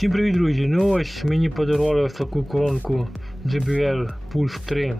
Всім привіт, друзі! Ну ось мені подарували ось таку коронку JBL Pulse 3.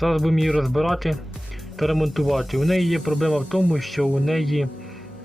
Зараз будемо її розбирати та ремонтувати. У неї є проблема в тому, що у неї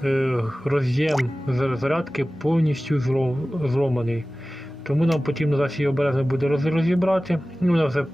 е, роз'єм зарядки повністю зломаний. Тому нам потрібно зараз її обережно буде розібрати. Ну, Вона вже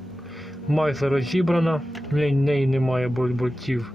майже розібрана, в неї, немає болтів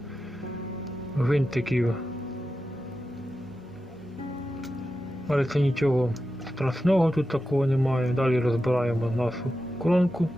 гвинтиків. Але це нічого страшного тут такого немає. Далі розбираємо нашу коронку.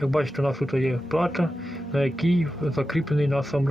Як бачите, у нас тут є плата, на якій закріплений на сам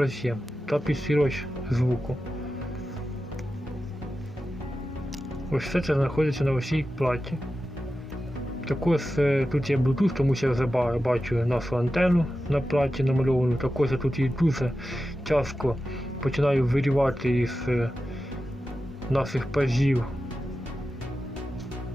та підсилювач звуку. Ось все це знаходиться на усій платі. Також е, тут є Bluetooth, тому що я вже бачу нашу антенну на платі намальовану. Також я тут є дуже тяжко починаю вирівати із е, наших пажів.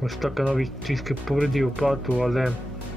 Ось так я навіть трішки повредив плату, але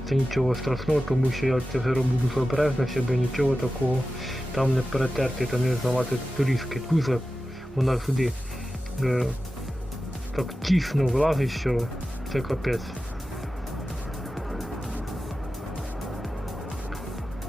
це нічого страшного, тому що я це вже роблю дуже обережно, щоб нічого такого там не перетерти та не зламати доріжки. Дуже вона сюди е, так тісно влазить, що це капець.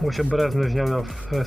Ось обережно зняв я е,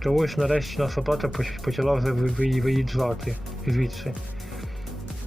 то ось нарешті наша плата почала вже ви- ви- виїжджати звідси.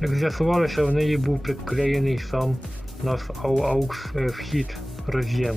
Як з'ясувалося, в неї був приклеєний сам наш AUX е, вхід роз'єм.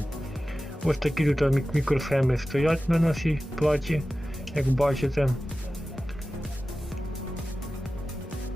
Ось такі тут мік- мікросхеми стоять на нашій платі, як бачите.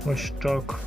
Ось так.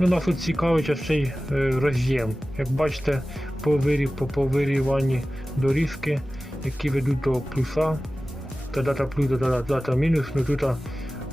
Ну, нас тут цікавить ось цей е, роз'єм. Як бачите, по, вирі, по, по доріжки, які ведуть до плюса, та дата плюс, та дата, дата мінус, ну тут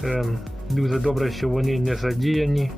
е, дуже добре, що вони не задіяні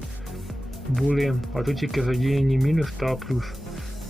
були, а тут тільки задіяні мінус та плюс.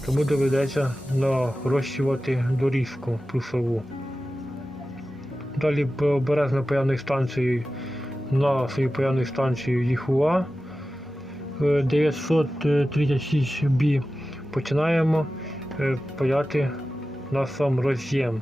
Тому доведеться нарощувати доріжку плюсову. Далі обережно паяльною станцією на свою паяльну станцію Їхуа 936B починаємо е, паяти на сам роз'єм.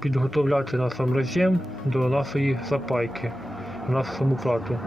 Підготовляти на сам роз'єм до нашої запайки, на саму плату.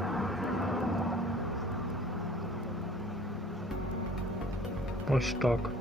Ось так.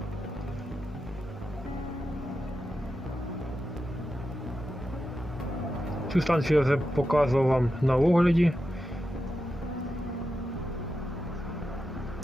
Цю станцію я вже показував вам на огляді.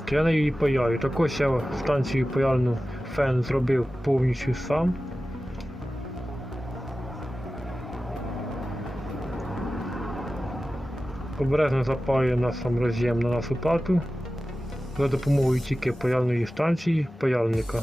То я на її паяю. Також я станцію паяльну фен зробив повністю сам. Обережно запаю на сам роз'єм на нашу плату за допомогою тільки паяльної станції паяльника.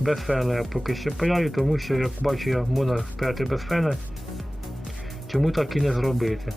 Без фена я поки що паяю, тому що як бачу я можна паяти без фена. Чому так і не зробити?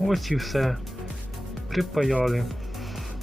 Ось і все. Припаяли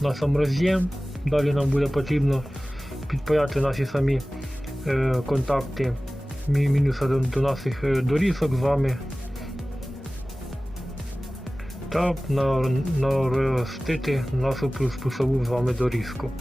на роз'єм. Далі нам буде потрібно підпаяти наші самі е, контакти мінуса до, до наших е, дорізок з вами. Та наростити нашу плюс плюсову з вами дорізку.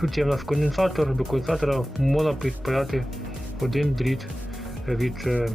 Тут є в нас конденсатор, до конденсатора можна підпаяти один дріт від е,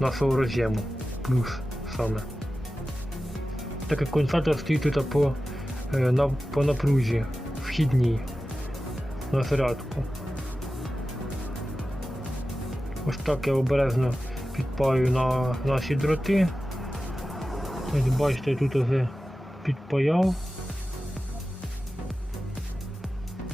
нашого роз'єму. Плюс саме. Так як конденсатор стоїть тут по, е, на, по напрузі вхідній на зарядку. Ось так я обережно підпаю на наші дроти. Ось бачите, тут вже підпаяв.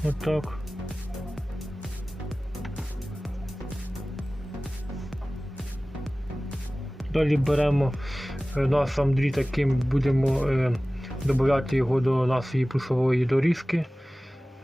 Отак. Далі беремо е, наш сам дріт, яким будемо е, додати його до нашої плюсової доріжки,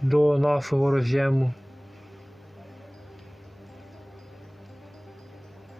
до нашого роз'єму.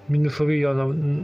Мінусовий я на-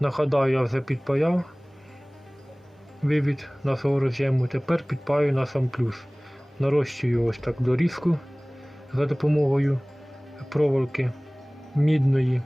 нагадаю, я вже підпаяв вивід нашого роз'єму. Тепер підпаю на сам плюс. Нарощую ось так дорізку за допомогою проволоки мідної.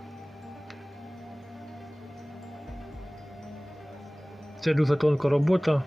Це дуже тонка робота.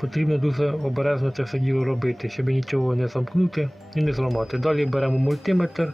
Потрібно дуже обережно це все діло робити, щоб нічого не замкнути і не зламати. Далі беремо мультиметр.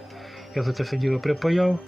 Я за це все діло припаяв.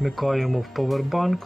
Вмикаємо в повербанк.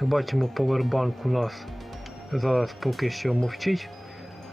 Як бачимо, повербанк у нас зараз поки що мовчить.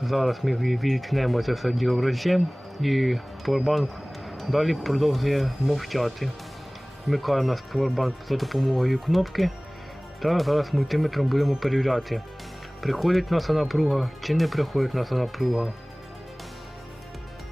Зараз ми ві- відкнемо це все діло в роз'єм і повербанк далі продовжує мовчати. Вмикає у нас повербанк за допомогою кнопки. Та зараз мультиметром будемо перевіряти, приходить наша напруга чи не приходить наша напруга.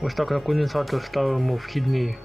Ось так на конденсатор ставимо вхідний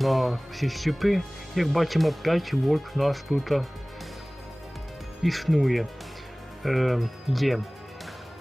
на всі щупи. Як бачимо 5 вольт у нас тут існує. Е, є.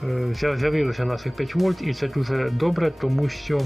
Е, З'явилося їх 5 вольт і це дуже добре, тому що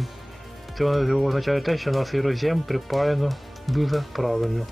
це означає те, що наш роз'єм припаяно дуже правильно.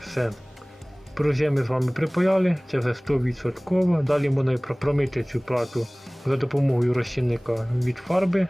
Все. Ми з вами припаяли, це вже 100%. Далі можна промити цю плату за допомогою розчинника від фарби.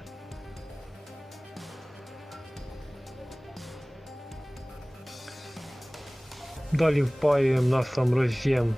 Далі впаюємо на сам роз'єм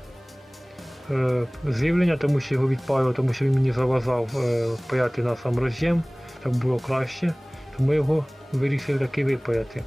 е, живлення, тому що його відпаював, тому що він мені заважав е, паяти на сам роз'єм, так було краще, тому його вирішив таки випаяти.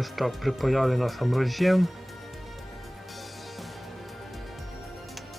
Ось так припаяли на сам роз'єм.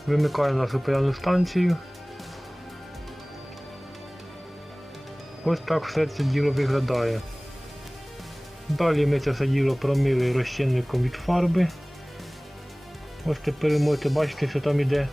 Вимикаємо нашу паяльну станцію. Ось так все це діло виглядає. Далі ми це все діло промили розчинником від фарби. Ось тепер ви можете бачити, що там іде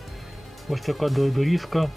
ось така дорізка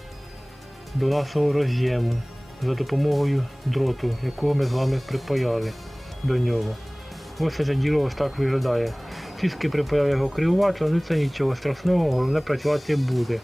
до нашого роз'єму за допомогою дроту, якого ми з вами припаяли до нього. Ось це діло ось так виглядає. Трішки припаяв його кривувато, але це нічого страшного, головне працювати буде.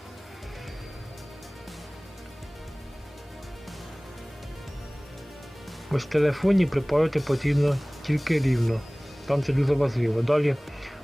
Ось в телефоні припаювати потрібно тільки рівно. Там це дуже важливо. Далі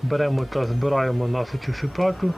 беремо та збираємо нашу цю плату.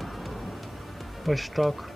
Ось так.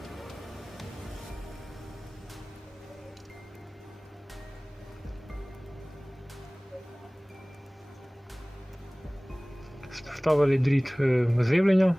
Вставили дріт е, живлення.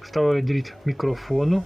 Вставили дріт мікрофону.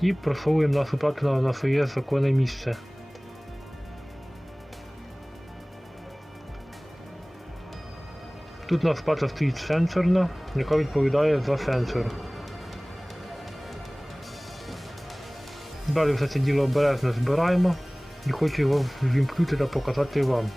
І просовуємо нашу плату на, своє законне місце. Тут у нас плата стоїть сенсорна, яка відповідає за сенсор. Далі все це діло обережно збираємо і хочу його ввімкнути та показати вам.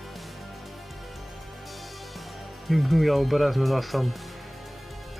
Вімкну я обережно на сам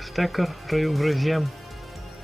стекер в роз'єм.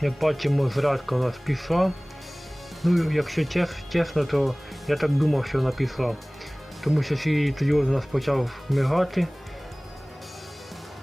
Як бачимо, зарядка у нас пішла. Ну, якщо чес, чесно, то я так думав, що вона пішла. Тому що свій діод у нас почав мигати.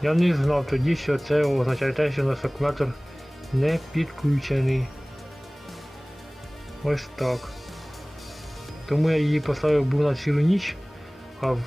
Я не знав тоді, що це означає те, що у нас акумулятор не підключений. Ось так. Тому я її поставив був на цілу ніч, а в...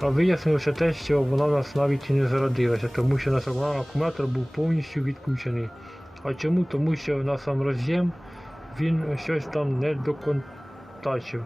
А вияснилося те, що вона в нас навіть і не зародилася, тому що наш акумулятор був повністю відключений. А чому? Тому що на сам роз'єм він щось там не доконтачив.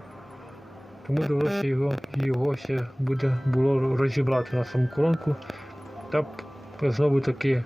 Тому довелося його, його ще буде було розібрати на саму коронку та знову таки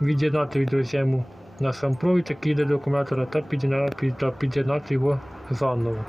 від'єднати від роз'єму на сам провід, який йде до акумулятора, та під'єднати, його заново.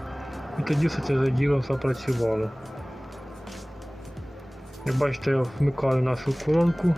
І тоді все це за діло запрацювало. Як бачите, я вмикаю нашу коронку.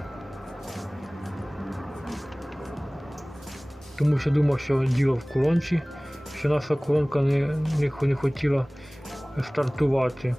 Тому що думав, що діло в коронці, що наша коронка не, не, не хотіла стартувати.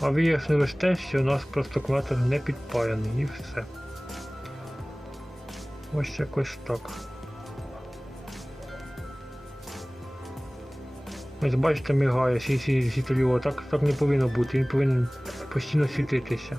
А вияснилось те, що у нас просто акумулятор не підпаяний і все. Ось якось так. Ось бачите, мигає світло. Так, так не повинно бути, він повинен постійно світитися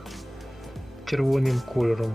червоним кольором.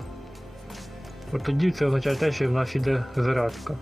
От тоді це означає те, що в нас іде зарядка.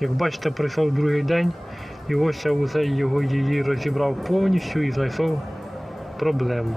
Як бачите, пройшов другий день, І ось я уже його її розібрав повністю і знайшов проблему.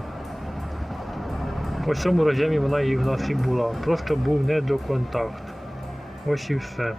По цьому роз'ємі вона і в нас і була. Просто був недоконтакт. Ось і все.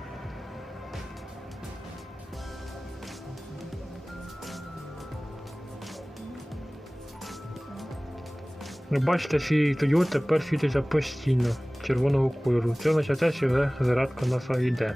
Ви бачите, що Toyota тепер світиться постійно червоного кольору. Це означає що вже зарядка наша йде.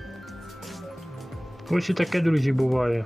Ось і таке, друзі, буває.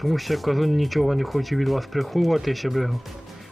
Тому що кажу, нічого не хочу від вас приховувати, щоб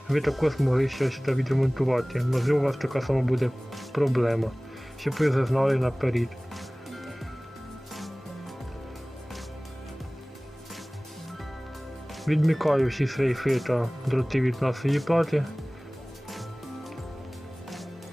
ви також змогли щось відремонтувати. Можливо, у вас така сама буде проблема, щоб ви зазнали наперед. Відмикаю всі шлейфи та дроти від нашої плати.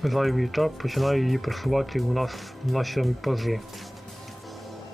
Зайвий етап починаю її просувати у нас в наші пази.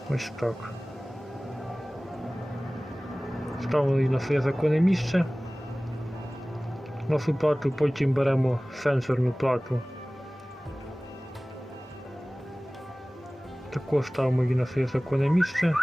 Ось так. Ставимо її на своє законне місце. Нашу плату, потім беремо сенсорну плату. Також ставимо її на своє законне місце.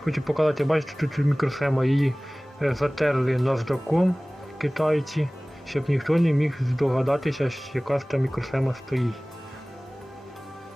Хочу показати, бачите, тут мікросхема її е, затерли наждаком китайці, щоб ніхто не міг здогадатися, яка якась там мікросхема стоїть.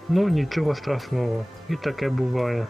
Ну, нічого страшного. І таке буває.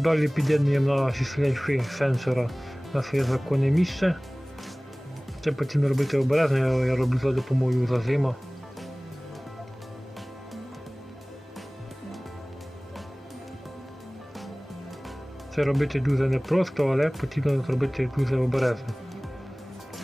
Далі під'єднуємо наші шлейфи сенсора на своє законне місце. Це потрібно робити обережно, я, я роблю за допомогою зазима. Це робити дуже непросто, але потрібно зробити дуже обережно.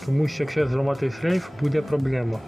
Тому що якщо зламати шлейф, буде проблема.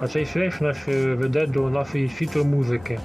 А цей шлейф нас е, веде до нашої світломузики.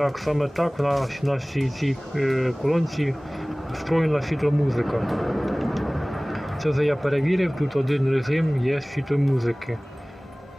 Так, саме так наш- нашій цій е, колонці встроєна світломузика. Це вже я перевірив, тут один режим є світломузики.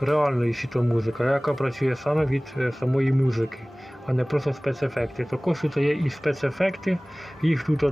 Реальної світломузики, яка працює саме від е, самої музики, а не просто спецефекти. Також тут є і спецефекти, їх тут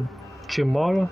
чимало.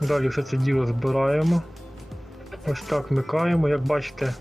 Далі все це діло збираємо. Ось так вмикаємо, як бачите,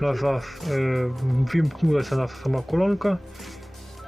зараз е, вімкнулася наша сама колонка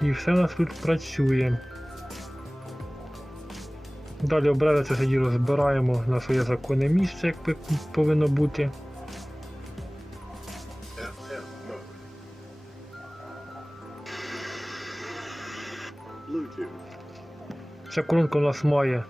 і все у нас тут працює. Далі образа це діло збираємо на своє законне місце, як повинно бути. Ця колонка у нас має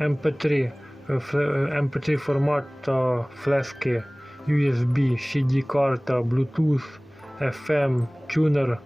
MP3, е, фле- е, MP3 формат та флешки USB, CD карта, Bluetooth, FM, тюнер.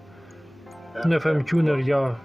Ну, FM тюнер я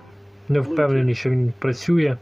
не впевнений, що він працює.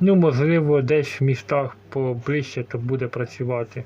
Ну, можливо, десь в містах поближче то буде працювати.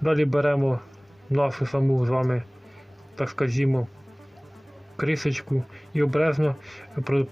Далі беремо нашу саму з вами, так скажімо, крисочку і обережно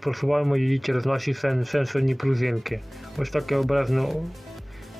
просуваємо її через наші сенсорні пружинки. Ось так я обережно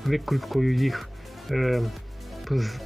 викруткою їх е,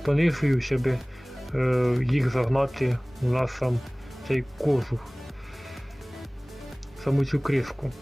понизую, щоб е, їх загнати у нас сам цей кожух, саму цю криску.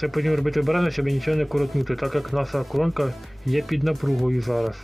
Це потрібно робити обережно, щоб нічого не коротнути, так як наша колонка є під напругою зараз.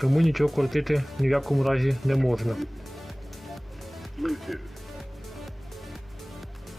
Тому нічого коротити ні в якому разі не можна.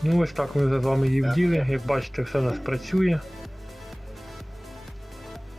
Ну ось так ми з вами її вділи. Як бачите, все у нас працює.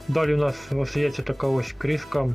Далі у нас остається така ось криска,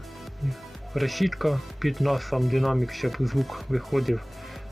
решітка під нас сам динамік, щоб звук виходив.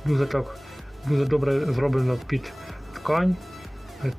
Дуже так дуже добре зроблено під ткань.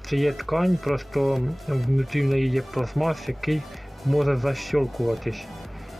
Це є ткань, просто внутрі в неї є пластмас, який може защелкуватись,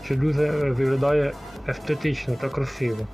що дуже виглядає естетично та красиво.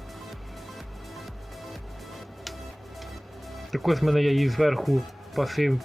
Також в мене є і зверху пасив,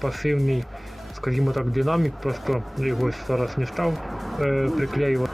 пасивний, скажімо так, динамік, просто його зараз не став е, приклеювати.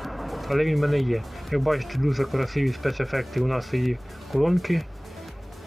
але він в мене є. Як бачите, дуже красиві спецефекти у нас і колонки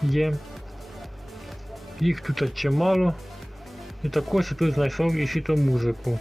є. Їх тут чимало. І також я тут знайшов і світу музику.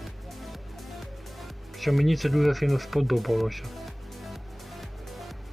Що мені це дуже сильно сподобалося.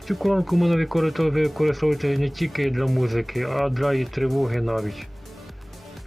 Цю колонку можна використовувати не тільки для музики, а для і тривоги навіть.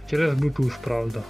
Через Bluetooth, правда.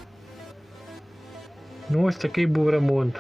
Ну ось такий був ремонт.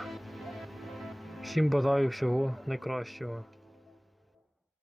Всім бажаю всього найкращого.